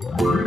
Word.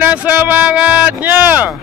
Mana semangatnya?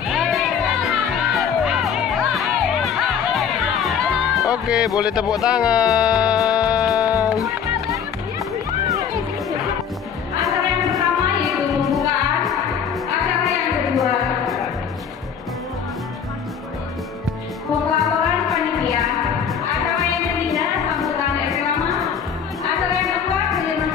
Oke, boleh tepuk tangan.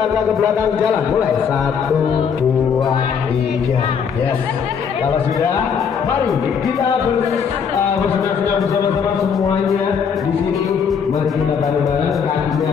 Melangkah ke belakang jalan. Mulai satu, dua, tiga. Yes. Kalau sudah, mari kita ber, uh, bersenang-senang bersama-sama semuanya di sini. Mari kita bareng-bareng kakinya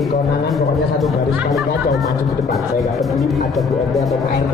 ini konangan pokoknya satu baris paling kacau maju ke depan. Saya gak peduli ada Bu RT atau Pak RT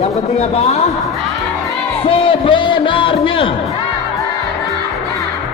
yang penting apa? Sebenarnya.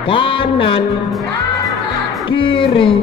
Kanan. Kiri.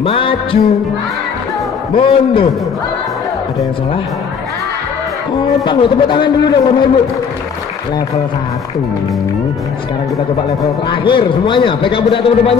Maju. Mundur. Ada yang salah? Kompang loh, tepuk tangan dulu dong Bapak Ibu. Level 1. Sekarang kita coba level terakhir semuanya. Pegang benda teman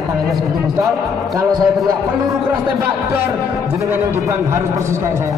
depannya. tangannya seperti pistol. Kalau saya teriak peluru keras tembak dor, jenengan yang depan harus persis kayak saya.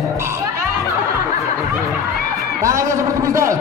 Tangannya seperti pistol.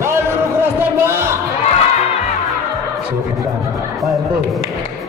Peluru keras tembak. Sebentar, Pak RT,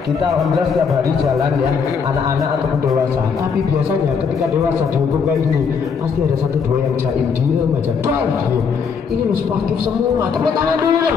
kita alhamdulillah setiap hari jalan ya, anak-anak ataupun dewasa. Tapi biasanya ketika dewasa dihukum kayak gini, pasti ada satu dua yang jaim diem aja. Diem. Ini lu sportif semua, tepuk tangan dulu.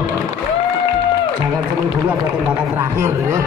Jangan senang dulu ada tembakan terakhir ya.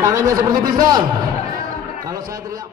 Tangannya seperti pistol. Kalau saya teriak